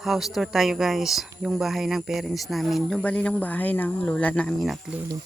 house tour tayo guys. Yung bahay ng parents namin. Yung bali ng bahay ng lola namin at lolo.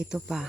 Ito pa.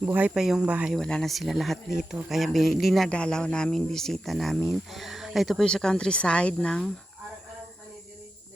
Buhay pa yung bahay. Wala na sila lahat dito. Kaya dinadalaw namin, bisita namin. Ito po yung sa countryside ng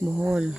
Bohol.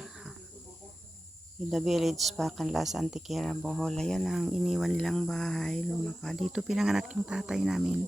In the village pa, Canlas, Antiquera, Bohol. Ayan ang iniwan nilang bahay. Luma pa. Dito pinanganak yung tatay namin.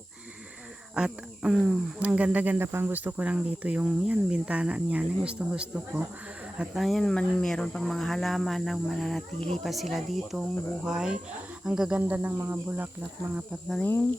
At um, ang ganda-ganda pa ang gusto ko lang dito yung yan, bintana niyan. Ang gusto-gusto ko. At ayan man meron pang mga halaman na mananatili pa sila dito ang buhay. Ang gaganda ng mga bulaklak, mga patanim.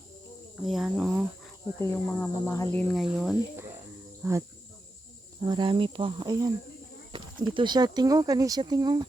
Ayan oh. Ito yung mga mamahalin ngayon. At marami pa. Ayan. Dito siya tingo, kani siya tingo.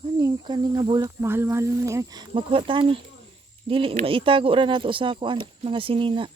Kani, kani nga bulak, mahal-mahal na niya. Magkuha ta ni. Dili, itago ra na to sa kuan, mga sinina.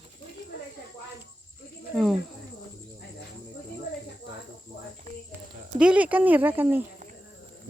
Hmm. Dili kanira kani.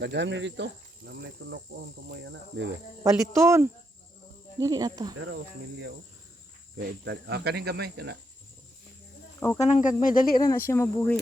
Daghan mi dito. Namay tunok ko ang tumoy ana. Dili. Paliton. Dili na ta. Pero os milya o. Kaya itag ah kaning gamay kana. O kanang gagmay dali ra na siya mabuhi.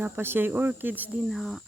Napa siya orchids din ha.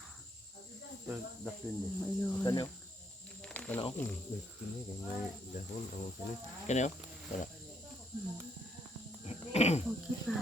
Dapin ni. Ayun. Kana o. Kana o. Kini kay may dahon ang kani. Kana o. Kana. Okay pa.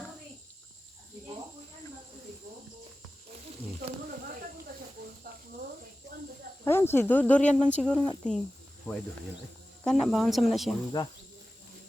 Ayan si Do, durian man siguro nga ting. Do yan. eh. Kana ba unsa man na siya? Mangga.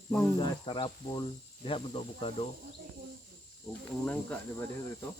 Mangga. Tarapol, diha man to avocado. Ug ang nangka di ba diha dito?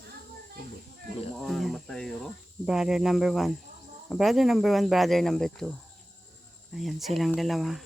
Brother number one. Brother number one, brother number two. Ayan silang dalawa.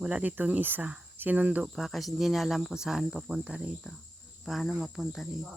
Wala dito yung isa. Sinundo pa kasi hindi niya alam kung saan papunta rito. Paano mapunta rito.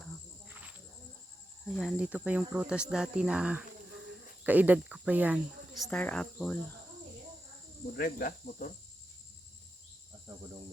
Ayan, dito pa yung prutas dati na kaedad ko pa yan. Star apple. Mo drive ka motor? Asa ko dong.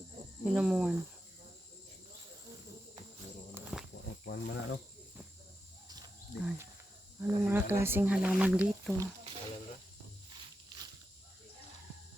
Kuan man ano? Mga klaseng halaman dito?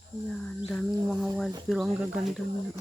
Ayan, daming mga wild pero ang gaganda niya.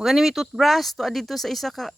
Huwag ni may toothbrush. Tuwa dito sa isa ka.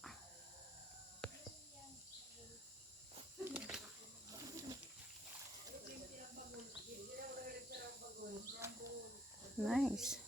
Nice.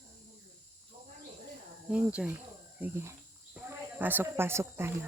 Enjoy. Sige. Pasok-pasok tayo.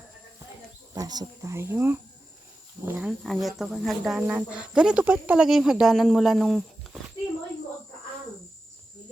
Pasok tayo. Ayan. Ano ito ang hagdanan. Ganito pa talaga yung hagdanan mula nung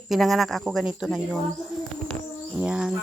pinanganak ako ganito na yun. Ayan.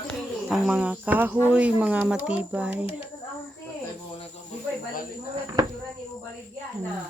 Ang mga kahoy, mga matibay. Hmm.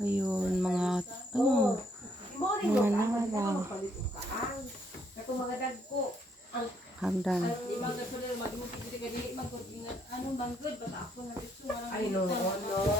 Ayun, mga, ano, mga narang. Hagdan.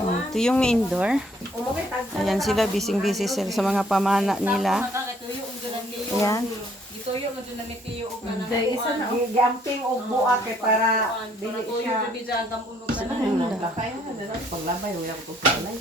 Oh, ito yung main door. Ayan sila, busy-busy sila sa mga pamana nila. Ayan. Gituyo mo dyan na ni Tiyo o ka na isa na ang gamping og buak kay para dili siya. ka di dyan, kamunog ka na. Mo na paglabay wala ko palay.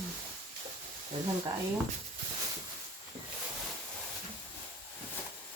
Daghan kaayo. Youngest man, Irene. Ito mo video dyan, ato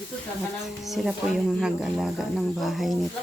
dito sa kanang... Sila po yung hag-alaga ng bahay nito.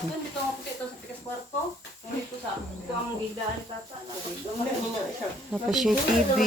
Siya TV.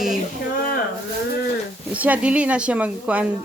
Siya, dili na siya magkuan.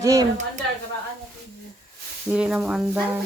Jim, dili na mo andar.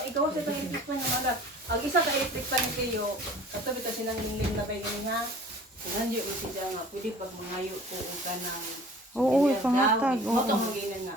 Ikaw sa itong electric pan yung. Ang isa ka electric pan ni Tiyo, kato bitaw sinang lingling na bay ganing ha. Kung nandiyo mo siya nga, pwede pag mangayo ko o ka ng... Oo, pangatag. Oo. Ganyan nga.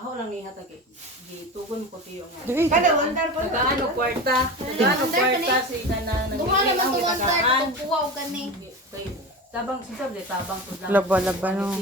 Ako lang ni hatag kay gitugon ko tiyo nga. Kada wandar ko. Nagaano kwarta? Nagaano kwarta si kana Duha naman ang to kung kuwaw gani. Kay tabang si Sable tabang to lang. Laba-laba, no?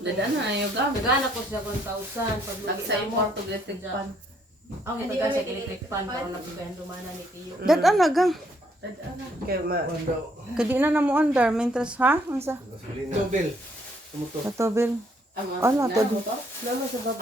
Dadaan na ayo ga. Nagana ko sa 1,000 pag lagi sa import og electric pan. Ang itaga sa electric pan karon nagsugahan dumana ni Tiyo. Dadan na gang. Kay ma. Kadi na na mo andar. Mintras ha? Unsa? Tubel. Katobil. Ala, to di.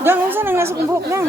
Gang, unsa nang nasa kumbok gang?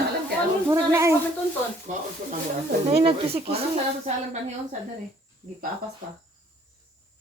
Murag na ay. Tunton. Nay nagkisi-kisi. Sa sa alam kaniyon sa dere. Di pa apas pa.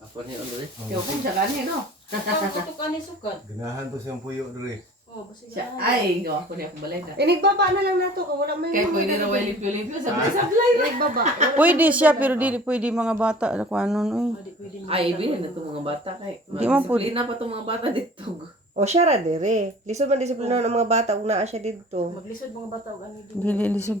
Apa ni ano eh? Kaya kung siya gani no. Ang sukat. Ganahan to siyang puyo diri. Oh, siya. ay, gawa ko niya akong balay na. Eh, nagbaba na lang nato kung wala Kaya pwede na wali limpyo-limpyo sa sablay. Nagbaba. Pwede siya pero di pwede mga bata ano kung ano. Hindi pwede mo. Ay, bilhin na itong mga bata kay. Di man po- Disiplina pa itong mga bata dito. O siya ra dire. Lisod man disiplina ng mga bata ug naa siya dito. Maglisod mga bata og ano dito. Dili lisod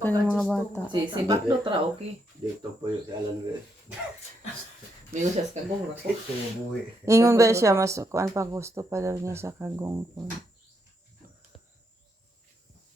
ka ng mga bata. Si, si Baklo tra, okay. Dito puyo si Alan diri. Mingo siya sa kagong yung buhi. Ingon ba siya mas kuan pa gusto pa daw niya sa kagong ko.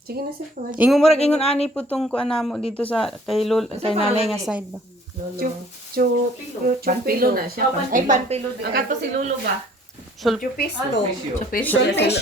Sige na sir. Ingon mo rag ingon ani po tong kuan namo dito sa kay lol kay nanay nga side ba. chup chup chup Panpilo na siya. Ay panpilo din. Ang kato si Lolo ba? Sul Chupis to. Chupis. Chupis.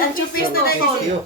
Ang chupis na dahil